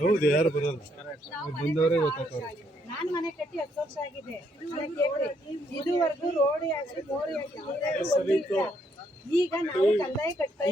ಹೌದು, ಯಾರು ಬರಲ್ಲ. ಬಂದವರೇ ಗೊತ್ತಾಗ್ತಾರೆ ನಾನ್ ಮನೆ ಕಟ್ಟಿ ಹತ್ತು ವರ್ಷ ಆಗಿದೆ. ಇದುವರೆಗೂ ರೋಡ್ ಹಾಕಿ ಮೋರಿ ಹಾಕಿ ಈಗ ನಾವು ಕಂದಾಯ ಕಟ್ತಾ.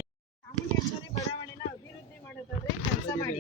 ಚಾಮುಂಡೇಶ್ವರಿ ಬಡಾವಣೆನ ಅಭಿವೃದ್ಧಿ ಮಾಡೋದಾದ್ರೆ ಕೆಲಸ ಮಾಡಿ.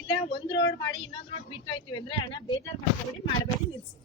ಇಲ್ಲ, ಒಂದ್ ರೋಡ್ ಮಾಡಿ, ಇನ್ನೊಂದ್ ರೋಡ್ ಬಿಟ್ಟು ಹೋಯ್ತಿವಿ ಅಂದ್ರೆ ಹಣ ಬೇಜಾರ್ ಮಾಡ್ಕೊಬೇಡಿ, ಮಾಡಬೇಡಿ, ನಿಲ್ಸಿ.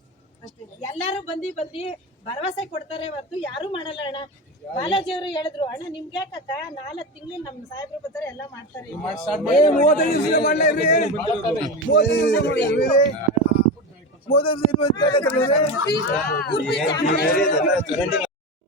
ಅಷ್ಟೇ. ಎಲ್ಲಾರು ಬಂದಿ ಬಂದಿ ಭರವಸೆ ಕೊಡ್ತಾರೆ ಹೊರತು ಯಾರು ಮಾಡಲ್ಲ ಅಣ್ಣ. ಬಾಲಾಜಿ ಅವರು ಹೇಳಿದ್ರು ಅಣ್ಣ ನಿಮ್ಗೆ ಯಾಕಕ್ಕ? ನಾಲ್ಕು ತಿಂಗಳು ನಮ್ ಸಾಹೇಬ್ರು ಬರ್ತಾರೆ ಎಲ್ಲ ಮಾಡ್ತಾರೆ.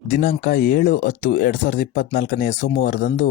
ದಿನಾಂಕ ಏಳು ಹತ್ತು ಎರಡು ಸಾವಿರದ ಇಪ್ಪತ್ನಾಲ್ಕನೇ ಸೋಮವಾರದಂದು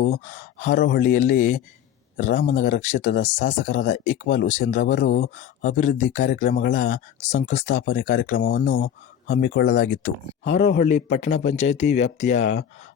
ಹಾರೋಹಳ್ಳಿಯಲ್ಲಿ ರಾಮನಗರ ಕ್ಷೇತ್ರದ ಶಾಸಕರಾದ ಇಕ್ಬಾಲ್ ಹುಸೇನ್ ರವರು ಅಭಿವೃದ್ಧಿ ಕಾರ್ಯಕ್ರಮಗಳ ಶಂಕುಸ್ಥಾಪನೆ ಕಾರ್ಯಕ್ರಮವನ್ನು ಹಮ್ಮಿಕೊಳ್ಳಲಾಗಿತ್ತು. ಹಾರೋಹಳ್ಳಿ ಪಟ್ಟಣ ಪಂಚಾಯಿತಿ ವ್ಯಾಪ್ತಿಯ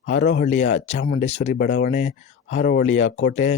ಹಾರೋಹಳ್ಳಿಯ ಚಾಮುಂಡೇಶ್ವರಿ ಬಡಾವಣೆ, ಹಾರೋಹಳ್ಳಿಯ ಕೋಟೆ,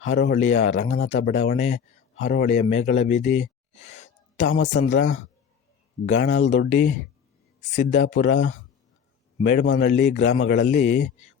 ಹಾರೋಹಳ್ಳಿಯ ರಂಗನಾಥ ಬಡಾವಣೆ, ಹಾರೋಹಳ್ಳಿಯ ಮೇಗಳ ಬೀದಿ, ತಾಮಸಂದ್ರ, ಗಾಣಾಲ್ದೊಡ್ಡಿ, ಸಿದ್ದಾಪುರ, ಮೇಡ್ಮನಹಳ್ಳಿ ಗ್ರಾಮಗಳಲ್ಲಿ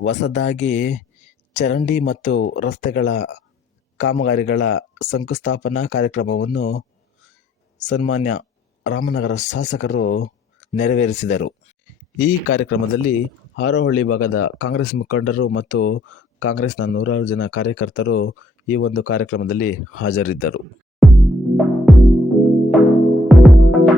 ಹೊಸದಾಗಿ ಚರಂಡಿ ಮತ್ತು ರಸ್ತೆಗಳ ಕಾಮಗಾರಿಗಳ ಶಂಕುಸ್ಥಾಪನಾ ಕಾರ್ಯಕ್ರಮವನ್ನು ಸನ್ಮಾನ್ಯ ರಾಮನಗರ ಶಾಸಕರು ನೆರವೇರಿಸಿದರು. ಈ ಕಾರ್ಯಕ್ರಮದಲ್ಲಿ ಹಾರೋಹಳ್ಳಿ ಭಾಗದ ಕಾಂಗ್ರೆಸ್ ಮುಖಂಡರು ಮತ್ತು ಕಾಂಗ್ರೆಸ್ನ ನೂರಾರು ಜನ ಕಾರ್ಯಕರ್ತರು ಈ ಒಂದು ಕಾರ್ಯಕ್ರಮದಲ್ಲಿ ಹಾಜರಿದ್ದರು.